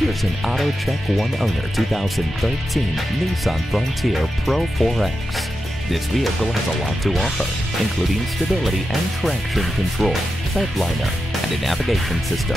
Here's an AutoCheck One Owner 2013 Nissan Frontier Pro 4X. This vehicle has a lot to offer, including stability and traction control, bed liner, and a navigation system.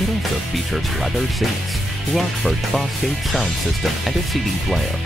It also features leather seats, Rockford Fosgate sound system, and a CD player.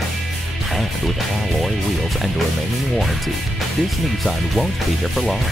And with alloy wheels and a remaining warranty, this Nissan won't be here for long.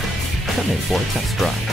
Come in for a test drive.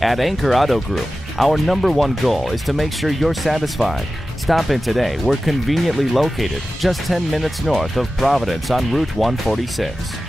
At Anchor Auto Group, our number one goal is to make sure you're satisfied. Stop in today. We're conveniently located just 10 minutes north of Providence on Route 146.